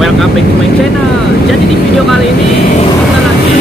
welcome back to my channel Jadi di video kali ini kita lagi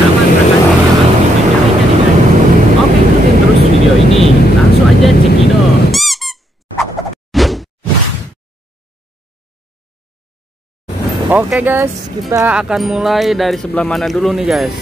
sama yang lagi di Majalengka nih guys Oke ikutin terus video ini Langsung aja cekidot Oke guys, kita akan mulai dari sebelah mana dulu nih guys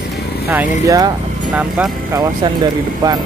Nah ini dia nampak kawasan dari depan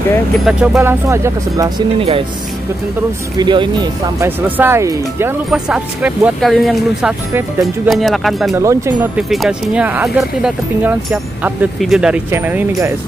Oke, kita coba langsung aja ke sebelah sini nih guys. Ikutin terus video ini sampai selesai. Jangan lupa subscribe buat kalian yang belum subscribe dan juga nyalakan tanda lonceng notifikasinya agar tidak ketinggalan setiap update video dari channel ini guys.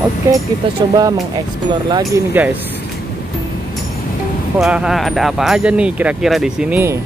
Oke, kita coba mengeksplor lagi nih guys. Wah, ada apa aja nih kira-kira di sini?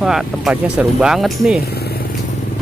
Wah, tempatnya seru banget nih.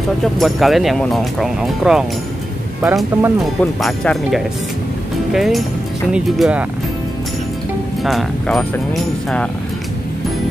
Cocok buat kalian yang mau nongkrong-nongkrong bareng teman maupun pacar nih guys. Oke, sini juga. Nah, kawasan ini bisa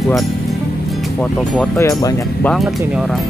buat foto-foto ya banyak banget ini orang.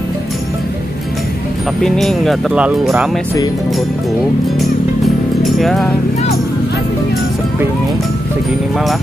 Tapi ini nggak terlalu rame sih menurutku. Ya, sepi nih, segini malah.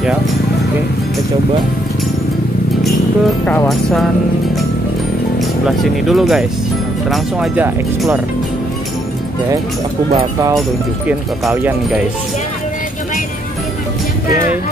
Ya, oke, kita coba ke kawasan sebelah sini dulu guys. Kita langsung aja explore. Oke, aku bakal tunjukin ke kalian guys. Oke.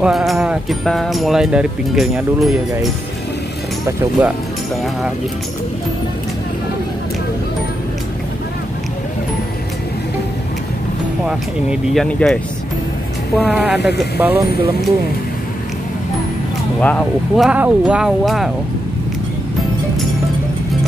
Wah, kita mulai dari pinggirnya dulu ya guys. Kita coba tengah lagi. Wah, ini dia nih guys. Wah, ada balon gelembung. Wow, wow, wow, wow.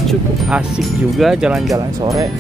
Cukup asik juga jalan-jalan sore.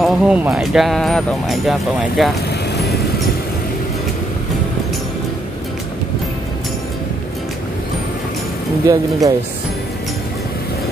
Oh my god, oh my god, oh my god. dia gini guys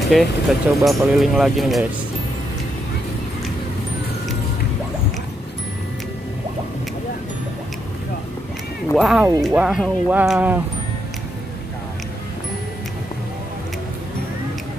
oke kita coba keliling lagi nih guys wow wow wow.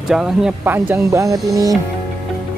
Jalannya panjang banget ini.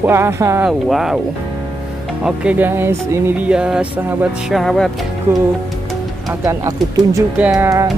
Wow wow. Oke guys ini dia sahabat-sahabatku. Akan aku tunjukkan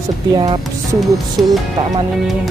setiap sudut-sudut taman ini.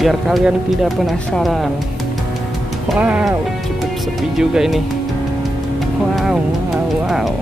Biar kalian tidak penasaran. Wow cukup sepi juga ini. Wow wow wow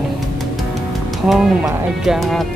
oh my god.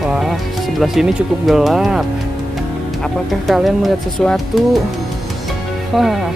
Wah sebelah sini cukup gelap. Apakah kalian melihat sesuatu? Wah.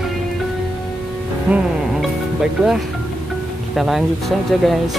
Hmm baiklah. Kita lanjut saja guys.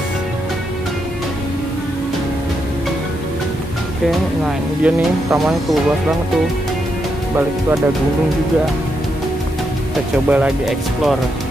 Oke nah ini dia nih tamannya tuh luas banget tuh. Balik itu ada gunung juga. Kita coba lagi explore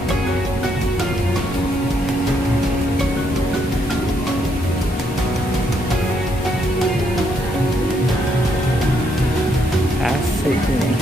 asik nih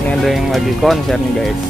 ini ada yang lagi konser nih guys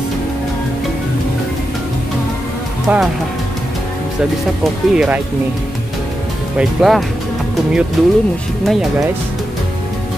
Wah, bisa-bisa copyright nih. Baiklah, aku mute dulu musiknya ya guys.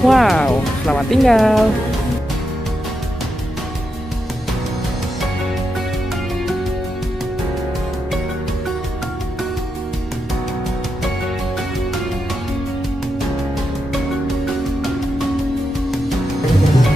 Wow, selamat tinggal.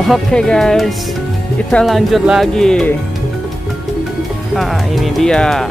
Oke okay guys, kita lanjut lagi. Nah, ini dia.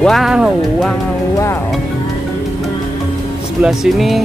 Wow, wow, wow. Sebelah sini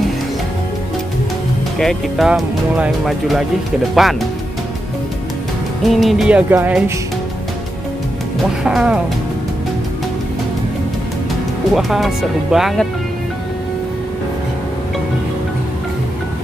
Oke, kita mulai maju lagi ke depan. Ini dia, guys. Wow. Wah, seru banget.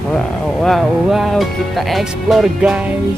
Wow, wow, wow, kita explore, guys.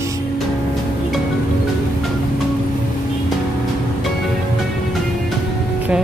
Oke.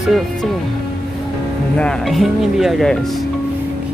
Sip. Nah, ini dia, guys.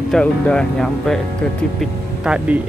kita udah nyampe ke titik tadi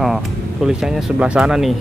oh tulisannya sebelah sana nih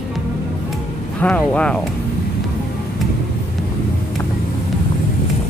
wow wow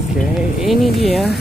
oke ini dia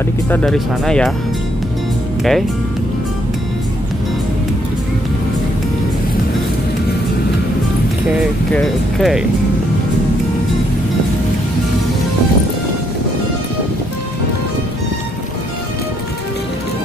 tadi kita dari sana ya. Oke. Oke oke oke.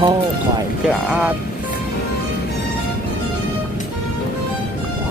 Oh my god.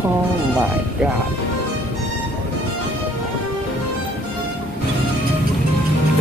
Oh my god.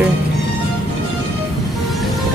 Oke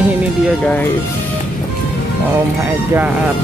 ini dia guys. Oh my god.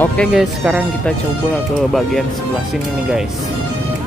Oke guys sekarang kita coba ke bagian sebelah sini nih guys.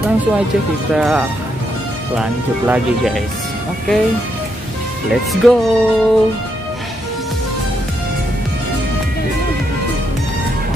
Langsung aja kita lanjut lagi guys. Oke let's go.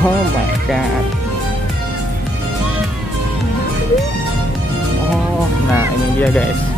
Oh my god. Oh nah ini dia guys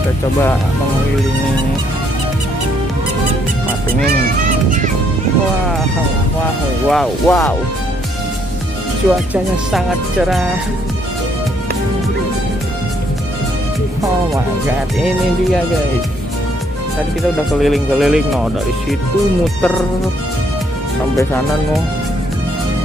kita coba mengelilingi patung ini wow wow wow wow. Cuacanya sangat cerah. Oh my god ini dia guys. Tadi kita udah keliling-keliling no dari situ muter sampai sana no.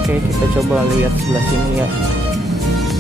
Oke kita coba lihat sebelah sini ya.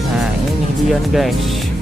Nah ini dia guys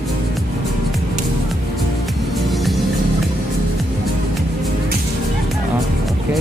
oke.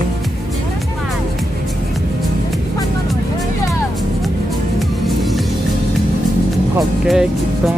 Oke kita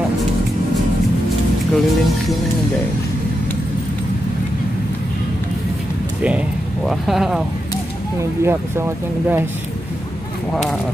keliling sini guys. Oke wow. Ini dia pesawatnya guys. Wow.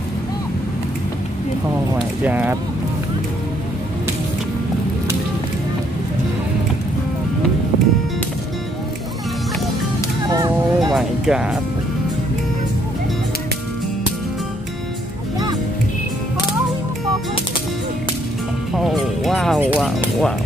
Oh my god god. Oh wow wow wow.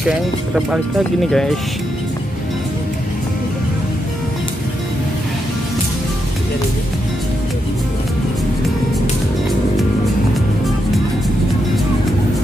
Oke, kita balik lagi nih guys.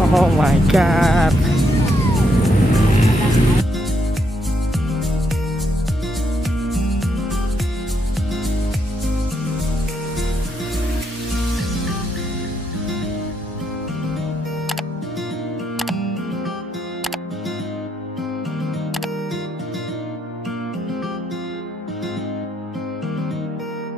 Oh my god.